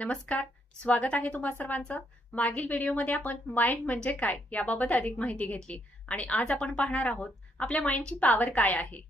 नमस्कार स्वागत आहे तुम्हा सर्वांचं. मागील व्हिडिओमध्ये आपण माइंड म्हणजे काय याबाबत अधिक माहिती घेतली आणि आज आपण पाहणार आहोत आपल्या माइंडची पॉवर काय आहे.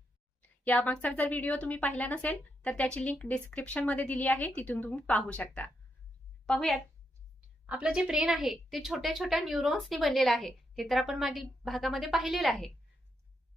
या मागचा जर व्हिडिओ तुम्ही पाहिला नसेल तर त्याची लिंक डिस्क्रिप्शनमध्ये दिली आहे तिथून तुम्ही पाहू शकता. पाहूयात. आपलं जे ब्रेन आहे ते छोट्या छोट्या न्यूरॉन्सनी बनलेलं आहे. हे तर आपण मागील भागामध्ये पाहिलेलं आहे.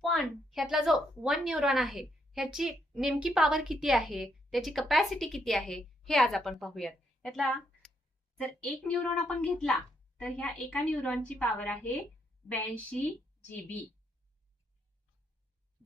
पण ह्यातला जो वन न्यूरॉन आहे ह्याची नेमकी पॉवर किती आहे? त्याची कपॅसिटी किती आहे? हे आज आपण पाहूयात. त्यातला जर एक न्यूरॉन आपण घेतला तर ह्या एका न्यूरॉनची पॉवर आहे ब्याऐंशी जीबी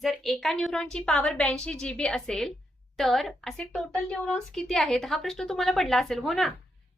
जर एका न्यूरॉनची पॉवर ब्याऐंशी जीबी असेल तर असे टोटल न्यूरॉन्स किती आहेत? हा प्रश्न तुम्हाला पडला असेल हो ना?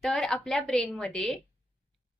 तर आपल्या ब्रेनमध्ये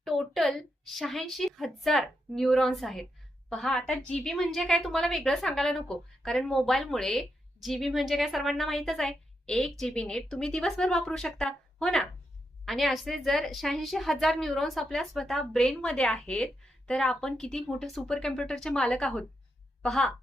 टोटल शहाऐंशी हजार न्यूरॉन्स आहेत. पहा आता जीबी म्हणजे काय? तुम्हाला वेगळं सांगायला नको. कारण मोबाईलमुळे जीबी म्हणजे काय सर्वांना माहीतच आहे. एक जीबी नेट तुम्ही दिवसभर वापरू शकता. हो ना? आणि असे जर शहाऐंशी हजार न्यूरॉन्स आपल्या स्वतः ब्रेनमध्ये आहेत तर आपण किती मोठे सुपर कम्प्युटरचे मालक आहोत? पहा.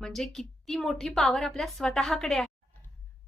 म्हणजे किती मोठी पॉवर आपल्या स्वतःकडे आहे.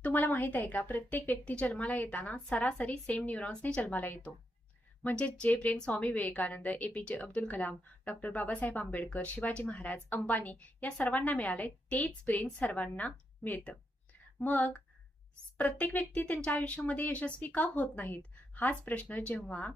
तुम्हाला माहीत आहे का? प्रत्येक व्यक्ती जन्माला येताना सरासरी सेम न्यूरॉन्सने जन्माला येतो. म्हणजे जे brain Swami Vivekananda APJ Abdul Kalam doctor Babasaheb Ambedkar Shivaji Maharaj Ambani या सर्वांना मिळालंय तेच ब्रेन सर्वांना मिळतं. मग प्रत्येक व्यक्ती त्यांच्या आयुष्यामध्ये यशस्वी का होत नाहीत? हाच प्रश्न जेव्हा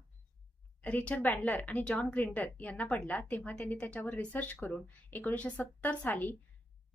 रिचर्ड बँडलर आणि जॉन ग्रिंडर यांना पडला तेव्हा त्यांनी त्याच्यावर रिसर्च करून एकोणीसशे सत्तर साली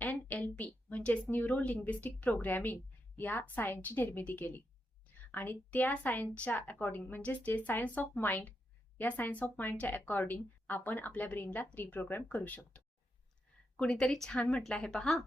एन एल पी म्हणजेच न्यूरो लिंग्विस्टिक प्रोग्रॅमिंग या सायन्सची निर्मिती केली. आणि त्या सायन्सच्या अकॉर्डिंग म्हणजेच जे सायन्स ऑफ माइंड या सायन्स ऑफ माइंडच्या अकॉर्डिंग आपण आपल्या ब्रेनला रिप्रोग्राम करू शकतो. कुणीतरी छान म्हटलं आहे पहा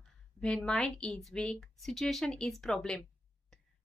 when mind is weak situation is problem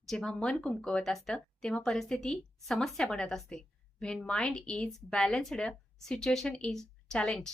जेव्हा मन कुमकवत असतं तेव्हा परिस्थिती समस्या बनत असते. When mind is balanced situation is challenge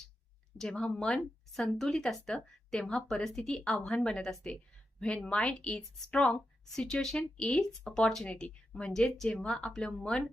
जेव्हा मन संतुलित असतं तेव्हा परिस्थिती आव्हान बनत असते. When mind is strong situation is opportunity म्हणजे जेव्हा आपलं मन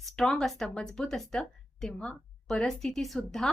स्ट्रॉंग असतं मजबूत असतं तेव्हा परिस्थिती सुद्धा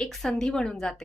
एक संधी बनून जाते.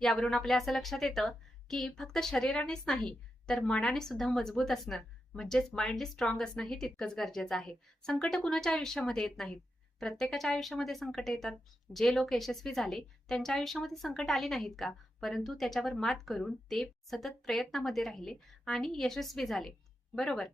यावरून आपल्या असं लक्षात येतं की फक्त शरीरानेच नाही तर मनाने सुद्धा मजबूत असणं म्हणजेच माइंडली स्ट्रॉंग असणं हे तितकंच गरजेचं आहे. संकट कुणाच्या आयुष्यामध्ये येत नाहीत? प्रत्येकाच्या आयुष्यामध्ये संकट येतात. जे लोक यशस्वी झाले त्यांच्या आयुष्यामध्ये संकट आली नाहीत का? परंतु त्याच्यावर मात करून ते सतत प्रयत्नामध्ये राहिले आणि यशस्वी झाले. बरोबर?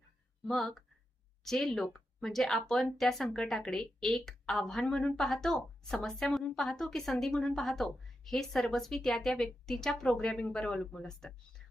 मग जे लोक म्हणजे आपण त्या संकटाकडे एक आव्हान म्हणून पाहतो समस्या म्हणून पाहतो की संधी म्हणून पाहतो हे सर्वस्वी त्या त्या व्यक्तीच्या प्रोग्रॅमिंगवर अवलंबून असतं.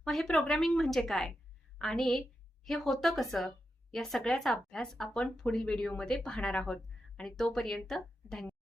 मग हे प्रोग्रॅमिंग म्हणजे काय? आणि हे होतं कसं? या सगळ्याचा अभ्यास आपण पुढील व्हिडिओमध्ये पाहणार आहोत. आणि तोपर्यंत धन्यवाद